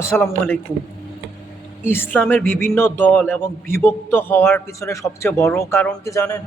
আসসালামু আলাইকুম। ইসলামের বিভিন্ন দল এবং বিভক্ত হওয়ার পিছনে সবচেয়ে বড় কারণ কি জানেন?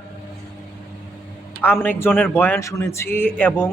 আমি একজনের বয়ান শুনেছি এবং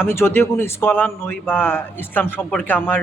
আমি যদিও কোনো স্কলার নই বা ইসলাম সম্পর্কে আমার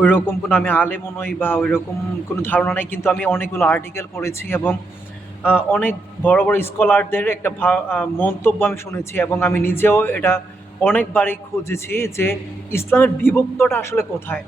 ওই রকম কোনো আমি আলেমও নই বা ওই রকম কোনো ধারণা নেই, কিন্তু আমি অনেকগুলো আর্টিকেল পড়েছি এবং অনেক বড় বড় স্কলারদের একটা মন্তব্য আমি শুনেছি এবং আমি নিজেও এটা অনেকবারই খুঁজেছি যে ইসলামের বিভক্তটা আসলে কোথায়।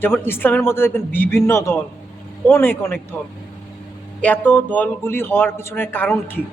যেমন ইসলামের মধ্যে দেখবেন বিভিন্ন দল, অনেক অনেক দল। এত দলগুলি হওয়ার পিছনে কারণ কি?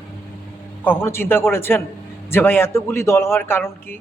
কখনো চিন্তা করেছেন যে ভাই এতগুলি দল হওয়ার কারণ কি?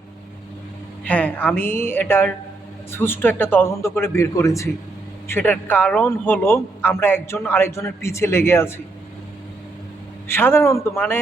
হ্যাঁ আমি এটার সুষ্ঠু একটা তদন্ত করে বের করেছি। সেটার কারণ হলো আমরা একজন আরেকজনের পিছে লেগে আছি। সাধারণত মানে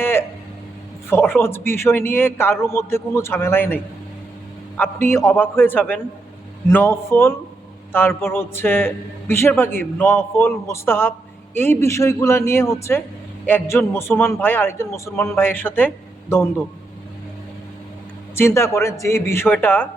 ফরজ বিষয় নিয়ে কারোর মধ্যে কোনো ঝামেলাই নেই। আপনি অবাক হয়ে যাবেন, নফল তারপর হচ্ছে বেশিরভাগই নফল, মোস্তাহাব, এই বিষয়গুলো নিয়ে হচ্ছে একজন মুসলমান ভাই আরেকজন মুসলমান ভাইয়ের সাথে দ্বন্দ্ব। চিন্তা করেন যে বিষয়টা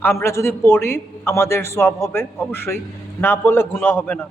আমরা যদি পড়ি, আমাদের সোয়াব হবে অবশ্যই, না পড়লে গুণা হবে না।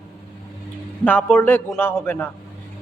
না পড়লে গুণা হবে না।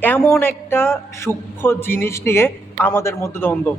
এমন একটা সূক্ষ্ম জিনিস নিয়ে আমাদের মধ্যে দ্বন্দ্ব।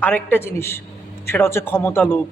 আরেকটা জিনিস, সেটা হচ্ছে ক্ষমতা লোভ।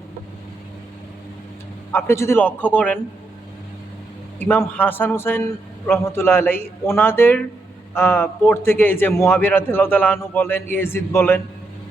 আপনি যদি লক্ষ্য করেন, ইমাম হাসান হুসেন রহমতুল্লাহ আলাই ওনাদের পর থেকে এই যে মোয়াবির আনহু বলেন, ইয়েজিদ বলেন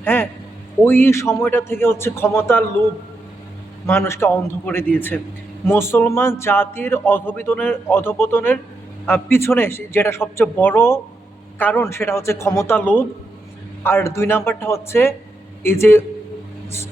হ্যাঁ ওই সময়টা থেকে হচ্ছে ক্ষমতার লোভ মানুষকে অন্ধ করে দিয়েছে। মুসলমান জাতির অধবিতনের, অধপতনের পিছনে যেটা সবচেয়ে বড় কারণ সেটা হচ্ছে ক্ষমতা লোভ। আর দুই নাম্বারটা হচ্ছে, এই যে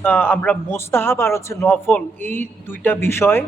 আমরা মোস্তাহাব আর হচ্ছে নফল এই দুইটা বিষয়,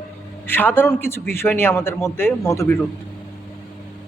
সাধারণ কিছু বিষয় নিয়ে আমাদের মধ্যে মতবিরোধ।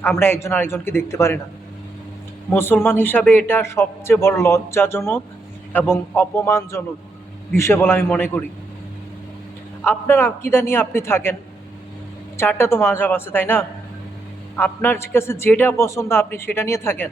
আমরা একজন আরেকজনকে দেখতে পারি না। মুসলমান হিসাবে এটা সবচেয়ে বড় লজ্জাজনক এবং অপমানজনক বিষয় বলে আমি মনে করি। আপনার আকিদা নিয়ে আপনি থাকেন। চারটা তো মাঝাব আছে, তাই না? আপনার কাছে যেটা পছন্দ আপনি সেটা নিয়ে থাকেন।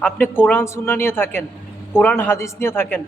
আপনি কোরআন সুন্না নিয়ে থাকেন, কোরআন, হাদিস নিয়ে থাকেন।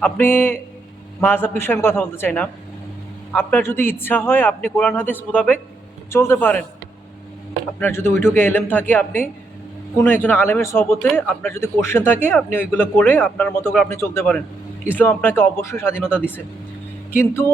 আপনি মাঝাব বিষয়ে আমি কথা বলতে চাই না। আপনার যদি ইচ্ছা হয় আপনি কোরআন হাদিস মোতাবেক চলতে পারেন। আপনার যদি ওইটুকু এলেম থাকে আপনি কোনো একজন আলেমের সহবতে আপনার যদি কোশ্চেন থাকে আপনি ওইগুলো করে আপনার মতো করে আপনি চলতে পারেন। ইসলাম আপনাকে অবশ্যই স্বাধীনতা দিছে। কিন্তু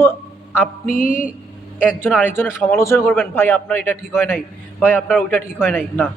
আপনি একজন আরেকজনের সমালোচনা করবেন, ভাই, আপনার এটা ঠিক হয় নাই। ভাই, আপনার ওইটা ঠিক হয় নাই। না,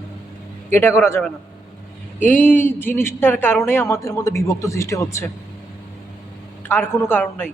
এটা করা যাবে না। এই জিনিসটার কারণে আমাদের মধ্যে বিভক্ত সৃষ্টি হচ্ছে। আর কোনো কারণ নাই।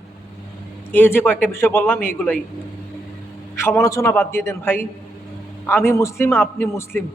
এই যে কয়েকটা বিষয় বললাম, এইগুলাই। সমালোচনা বাদ দিয়ে দেন ভাই। আমি মুসলিম, আপনি মুসলিম।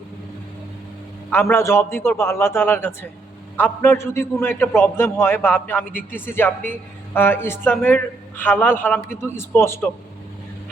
আমরা জবাবদি করব আল্লাহ তালার কাছে। আপনার যদি কোনো একটা প্রবলেম হয় বা আপনি, আমি দেখতেছি যে আপনি ইসলামের হালাল, হারাম কিন্তু স্পষ্ট।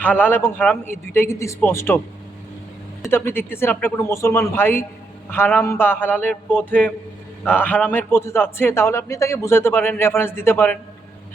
হালাল এবং হারাম, এই দুইটাই কিন্তু স্পষ্ট। যদি আপনি দেখতেছেন আপনার কোনো মুসলমান ভাই হারাম বা হালালের পথে হারামের পথে যাচ্ছে, তাহলে আপনি তাকে বুঝাতে পারেন রেফারেন্স দিতে পারেন।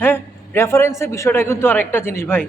হ্যাঁ রেফারেন্সের বিষয়টা কিন্তু আর একটা জিনিস ভাই।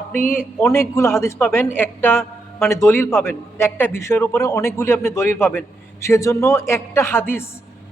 আপনি অনেকগুলো হাদিস পাবেন, একটা মানে দলিল পাবেন, একটা বিষয়ের উপরে অনেকগুলি আপনি দলিল পাবেন। সেজন্য একটা হাদিস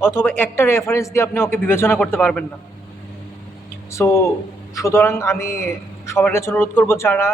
অথবা একটা রেফারেন্স দিয়ে আপনি ওকে বিবেচনা করতে পারবেন না। সো সুতরাং আমি সবার কাছে অনুরোধ করব, যারা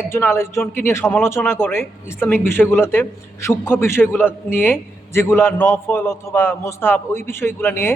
একজন আরেকজনকে নিয়ে সমালোচনা করে ইসলামিক বিষয়গুলোতে, সূক্ষ্ম বিষয়গুলো নিয়ে, যেগুলা নফল অথবা মোস্তাহাব, ওই বিষয়গুলো নিয়ে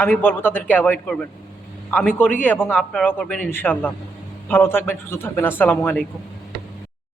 আমি বলব, তাদেরকে অ্যাভয়েড করবেন। আমি করি এবং আপনারাও করবেন ইনশাআল্লাহ। ভালো থাকবেন সুস্থ থাকবেন। আসসালামু আলাইকুম।